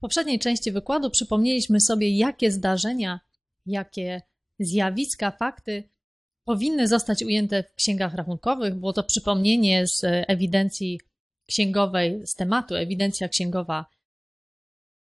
W poprzedniej części wykładu przypomnieliśmy sobie, jakie zdarzenia, jakie zjawiska, fakty powinny zostać ujęte w księgach rachunkowych. Było to przypomnienie z ewidencji księgowej, z tematu ewidencja księgowa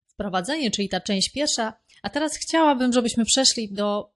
wprowadzenie, czyli ta część pierwsza. A teraz chciałabym, żebyśmy przeszli do,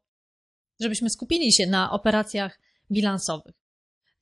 żebyśmy skupili się na operacjach bilansowych.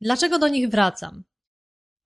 Dlaczego do nich wracam?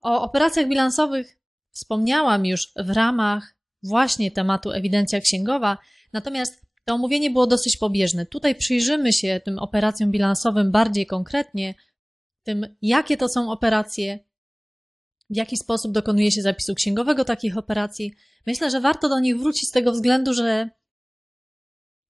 O operacjach bilansowych wspomniałam już w ramach właśnie tematu ewidencja księgowa, natomiast to omówienie było dosyć pobieżne. Tutaj przyjrzymy się tym operacjom bilansowym bardziej konkretnie, tym jakie to są operacje, w jaki sposób dokonuje się zapisu księgowego takich operacji. Myślę, że warto do nich wrócić z tego względu, że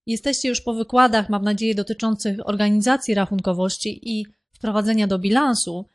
jesteście już po wykładach, mam nadzieję, dotyczących organizacji rachunkowości i wprowadzenia do bilansu.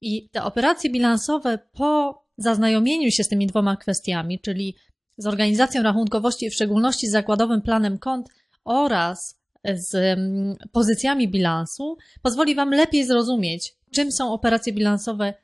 I te operacje bilansowe po zaznajomieniu się z tymi dwoma kwestiami, czyli z organizacją rachunkowości, w szczególności z zakładowym planem kont oraz z mm, pozycjami bilansu, pozwoli Wam lepiej zrozumieć, czym są operacje bilansowe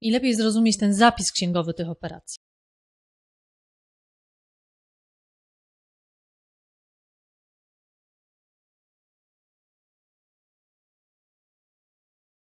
i lepiej zrozumieć ten zapis księgowy tych operacji.